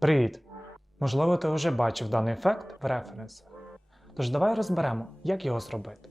Привіт! Можливо, ти вже бачив даний ефект в референсах. Тож давай розберемо, як його зробити.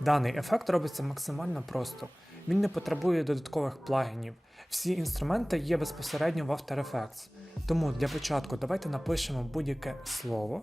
Даний ефект робиться максимально просто. Він не потребує додаткових плагінів. Всі інструменти є безпосередньо в After Effects. Тому для початку давайте напишемо будь-яке слово.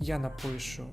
Я напишу.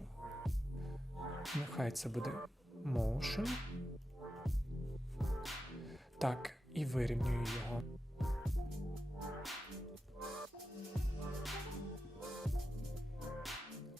Нехай це буде motion. Так, і вирівнюю його.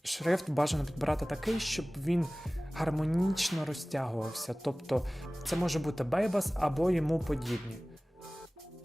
Шрифт бажано підбирати такий, щоб він гармонічно розтягувався. Тобто це може бути Бейбас або йому подібні.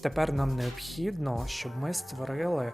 Тепер нам необхідно, щоб ми створили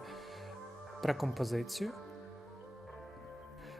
прекомпозицію.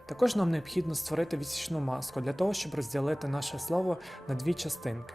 Також нам необхідно створити відсічну маску для того, щоб розділити наше слово на дві частинки.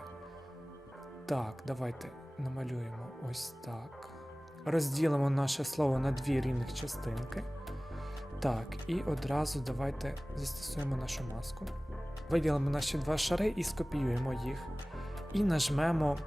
Так, давайте намалюємо ось так. Розділимо наше слово на дві рівних частинки. Так, і одразу давайте застосуємо нашу маску. Виділимо наші два шари і скопіюємо їх. І нажмемо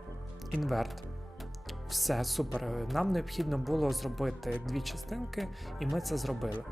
інверт. Все, супер. Нам необхідно було зробити дві частинки, і ми це зробили.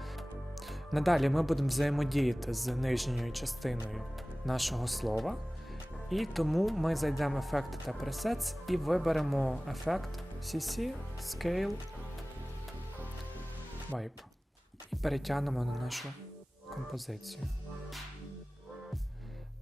Надалі ми будемо взаємодіяти з нижньою частиною нашого слова. І тому ми зайдемо в ефекти та presets і виберемо ефект CC Scale Vibe. І перетягнемо на нашу композицію.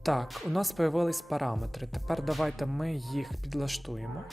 Так, у нас появились параметри. Тепер давайте ми їх підлаштуємо.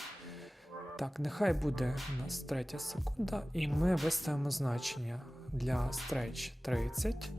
Так, нехай буде у нас третя секунда, і ми виставимо значення для stretch 30.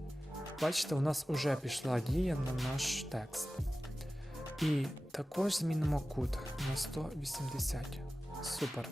Бачите, у нас вже пішла дія на наш текст. І також змінимо кут на 180. Супер.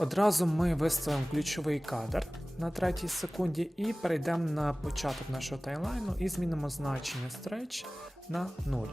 Одразу ми виставимо ключовий кадр на третій секунді і перейдемо на початок нашого таймлайну і змінимо значення stretch на 0.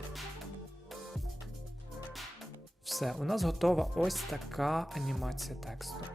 Все, у нас готова ось така анімація тексту.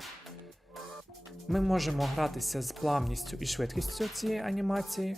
Ми можемо гратися з плавністю і швидкістю цієї анімації.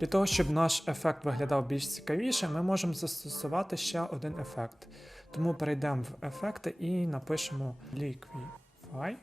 Для того, щоб наш ефект виглядав більш цікавіше, ми можемо застосувати ще один ефект. Тому перейдемо в ефекти і напишемо Liquify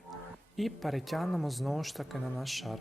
і перетягнемо знову ж таки на наш шар.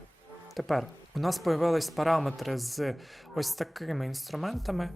Тепер у нас появились параметри з ось такими інструментами.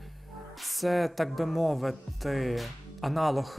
Це, так би мовити, аналог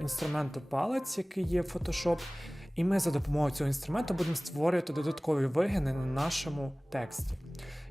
інструменту палець, який є в Photoshop. І ми за допомогою цього інструменту будемо створювати додаткові вигини на нашому тексті.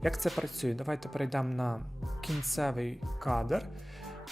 Як це працює? Давайте перейдемо на кінцевий кадр.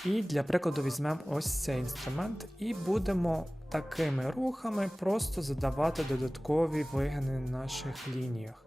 І для прикладу візьмемо ось цей інструмент і будемо такими рухами просто задавати додаткові вигини на наших лініях.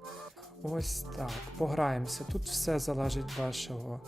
Ось так. Пограємося. Тут все залежить від вашого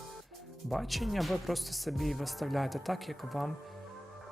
бачення. Ви просто собі виставляєте так, як вам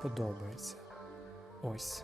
подобається. Ось.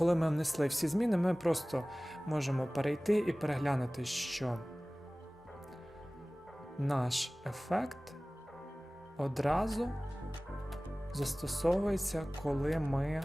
Коли ми внесли всі зміни, ми просто можемо перейти і переглянути, що наш ефект одразу застосовується, коли ми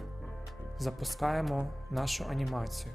запускаємо нашу анімацію.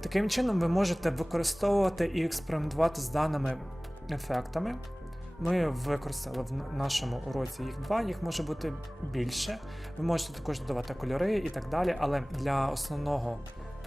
Таким чином, ви можете використовувати і експериментувати з даними ефектами. Ми використали в нашому уроці їх два, їх може бути більше. Ви можете також додавати кольори і так далі, але для основного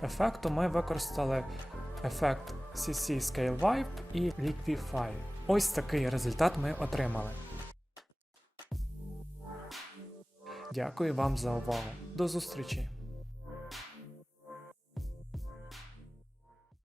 ефекту ми використали ефект CC Scale Vibe і Liquify. Ось такий результат ми отримали. Дякую вам за увагу. До зустрічі!